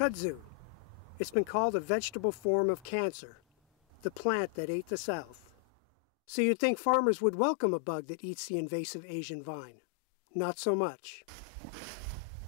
Kudzu. It's been called a vegetable form of cancer, the plant that ate the South. So you'd think farmers would welcome a bug that eats the invasive Asian vine. Not so much.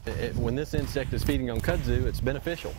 It, when this insect is feeding on kudzu, it's beneficial.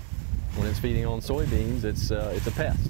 When it's feeding on soybeans, it's, uh, it's a pest.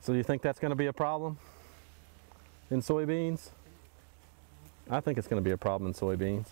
So you think that's going to be a problem in soybeans? I think it's going to be a problem in soybeans.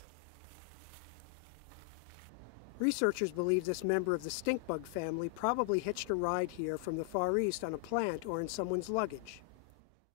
Researchers believe this member of the stink bug family probably hitched a ride here from the Far East on a plant or in someone's luggage.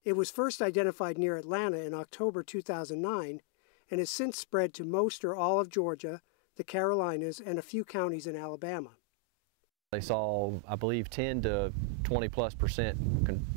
It was first identified near Atlanta in October 2009 and has since spread to most or all of Georgia, the Carolinas, and a few counties in Alabama. They saw, I believe, 10 to 20 plus percent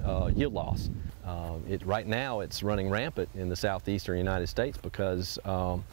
uh, yield loss. Uh, it, right now, it's running rampant in the southeastern United States because um,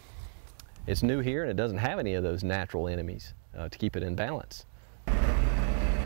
it's new here and it doesn't have any of those natural enemies uh, to keep it in balance.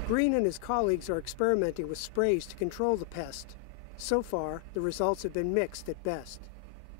Greene and his colleagues are experimenting with sprays to control the pest. So far, the results have been mixed at best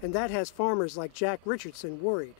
and that has farmers like Jack Richardson worried.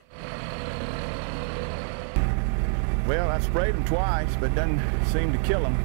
Well, I sprayed them twice, but doesn't seem to kill them.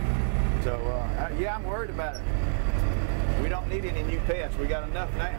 So, uh, yeah, I'm worried about it. We don't need any new pests. We got enough now.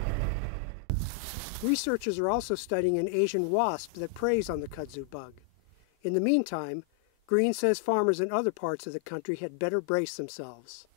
Researchers are also studying an Asian wasp that preys on the kudzu bug. In the meantime, Greene says farmers in other parts of the country had better brace themselves.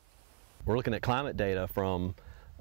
We're looking at climate data from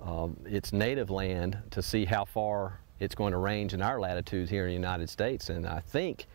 um, its native land to see how far it's going to range in our latitudes here in the United States. And I think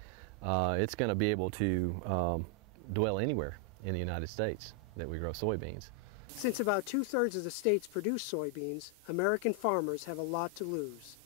uh, it's going to be able to um, dwell anywhere in the United States that we grow soybeans. Since about two-thirds of the states produce soybeans, American farmers have a lot to lose.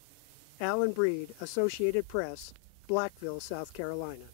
Alan Breed, Associated Press, Blackville, South Carolina.